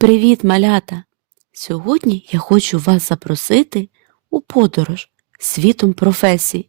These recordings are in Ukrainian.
Привіт, малята! Сьогодні я хочу вас запросити у подорож світом професій.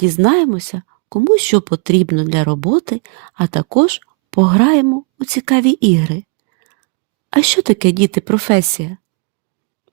Дізнаємося, кому що потрібно для роботи, а також пограємо у цікаві ігри. А що таке діти професія?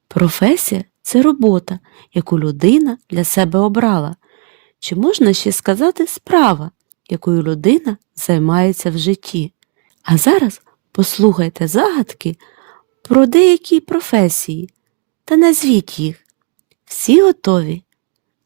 Професія це робота, яку людина для себе обрала. Чи можна ще сказати справа, якою людина займається в житті? А зараз послухайте загадки про деякі професії та назвіть їх. Всі готові?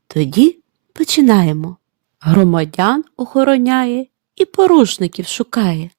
Тоді починаємо. Громадян охороняє і порушників шукає.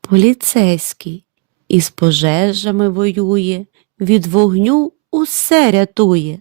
Поліцейський із пожежами воює, від вогню усе рятує.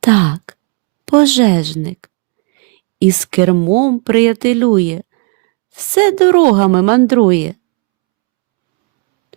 Так, пожежник. Із кермом приятелює, все дорогами мандрує.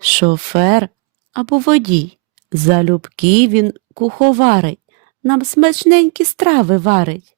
Шофер або водій, залюбки він куховарить, нам смачненькі страви варить.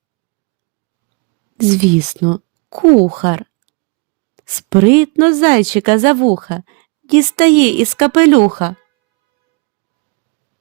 Звісно, кухар. Спритно зайчика за вуха, дістає із капелюха.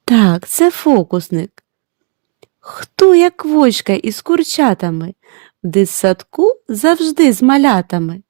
Так, це фокусник. Хто як вочка із курчатами, в дитсадку завжди з малятами.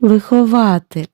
Вихователь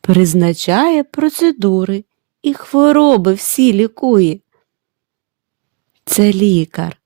призначає процедури і хвороби всі лікує. Це лікар.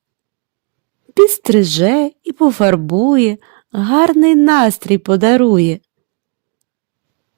Підстриже і пофарбує, гарний настрій подарує.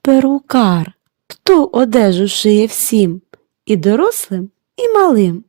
Перукар, хто одежу шиє всім, і дорослим, і малим.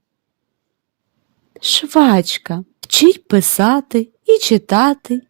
Швачка вчить писати і читати,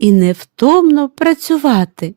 і невтомно працювати.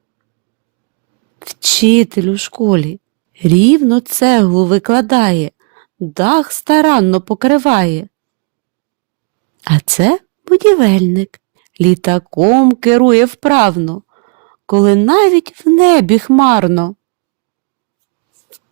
Вчитель у школі рівно цеглу викладає, дах старанно покриває. А це будівельник, літаком керує вправно, коли навіть в небі хмарно.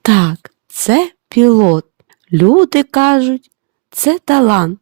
Так, це пілот. Люди кажуть, це талант.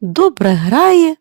Добре грає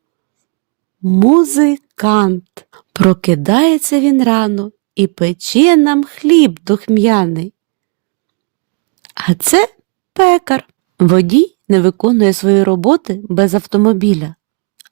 музикант. Прокидається він рано і пече нам хліб духм'яний. А це пекар. Водій не виконує свої роботи без автомобіля,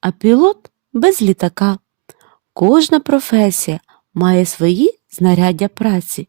а пілот без літака. Кожна професія має свої знаряддя праці.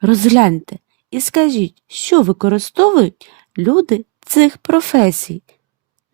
Розгляньте і скажіть, що використовують люди цих професій.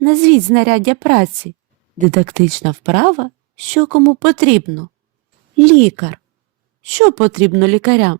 Назвіть знаряддя праці, дидактична вправа, що кому потрібно. Лікар. Що потрібно лікарям?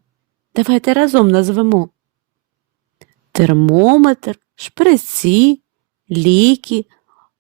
Давайте разом назвемо. Термометр, шприці, ліки,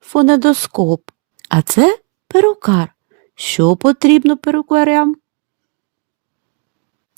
фонедоскоп. А це перукар. Що потрібно перукарям?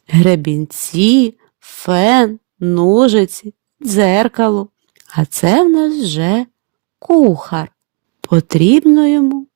Гребінці, фен, ножиці, дзеркало. А це в нас вже кухар. Потрібно йому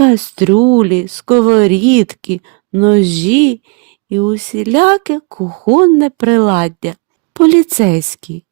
кастрюлі, сковорідки, ножі і усіляке кухонне приладдя. Поліцейський.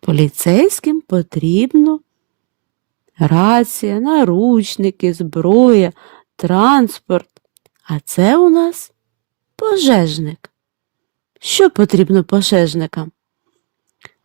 Поліцейським потрібно рація, наручники, зброя, транспорт. А це у нас пожежник. Що потрібно пожежникам?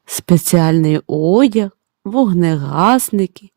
Спеціальний одяг, вогнегасники,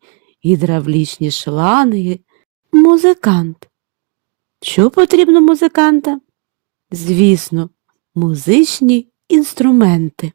гідравлічні шланги, музикант. Що потрібно музикантам? Звісно, музичні інструменти.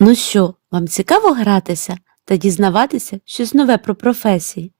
Ну що, вам цікаво гратися та дізнаватися щось нове про професії?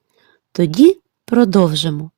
Тоді продовжимо.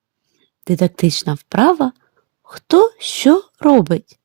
Дидактична вправа Хто що робить?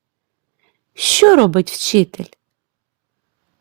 Що робить вчитель?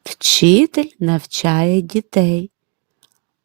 Вчитель навчає дітей.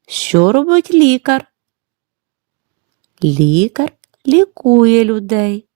Що робить лікар? Лікар лікує людей.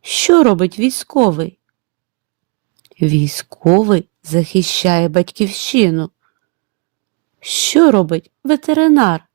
Що робить військовий? Військовий захищає батьківщину. Що робить ветеринар?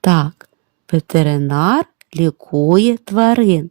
Так, ветеринар лікує тварин.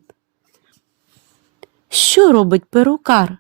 Що робить перукар?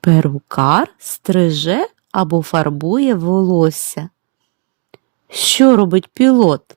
Перукар стриже або фарбує волосся. Що робить пілот?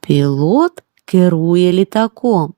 Пілот керує літаком.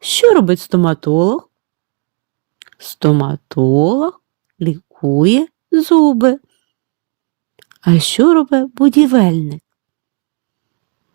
Що робить стоматолог? Стоматолог лікує зуби. А що робить будівельник?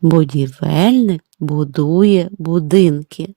Будівельник будує будинки.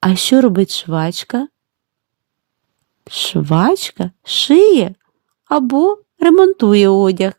А що робить швачка? Швачка шиє або ремонтує одяг.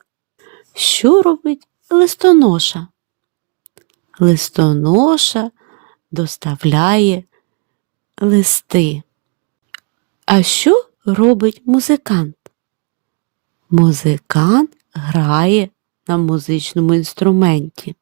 Що робить листоноша? Листоноша доставляє листи. А що робить музикант? Музикант грає на музичному інструменті.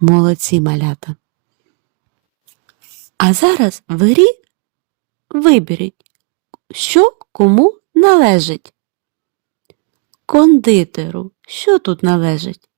Молодці малята. А зараз в грі виберіть, що кому належить. Кондитеру, що тут належить?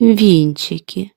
Вінчики.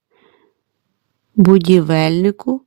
Будівельнику.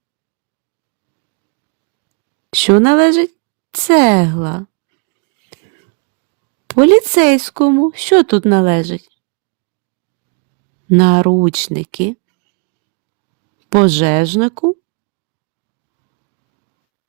Що належить? Цегла. Поліцейському, що тут належить? Наручники. Пожежнику.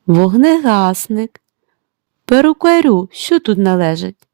Вогнегасник. Перукарю, що тут належить?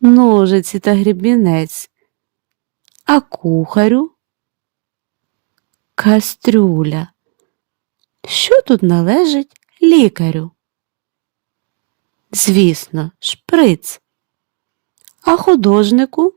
Ножиці та грібінець. А кухарю? Кастрюля. Що тут належить лікарю? Звісно, шприц. А художнику?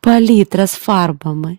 Палітра з фарбами.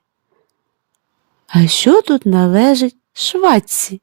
А що тут належить швачці?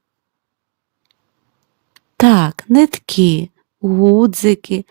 Так, нитки, гудзики.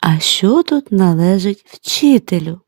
А що тут належить вчителю?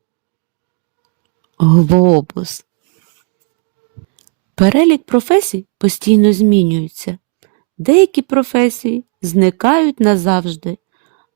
Глобус. Перелік професій постійно змінюється. Деякі професії зникають назавжди.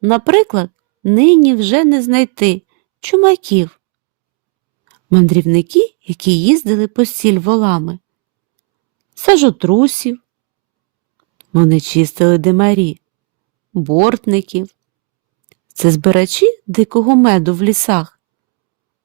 Наприклад, нині вже не знайти чумаків, мандрівники, які їздили по сіль волами, сажотрусів, вони чистили димарі, бортників, це збирачі дикого меду в лісах,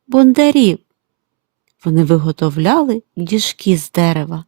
бондарів. Вони виготовляли діжки з дерева.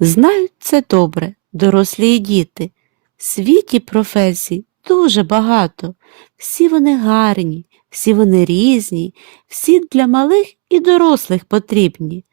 Знають це добре, дорослі і діти. В світі професій дуже багато. Всі вони гарні, всі вони різні, всі для малих і дорослих потрібні.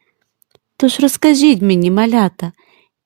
Тож розкажіть мені, малята,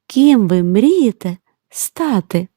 ким ви мрієте стати?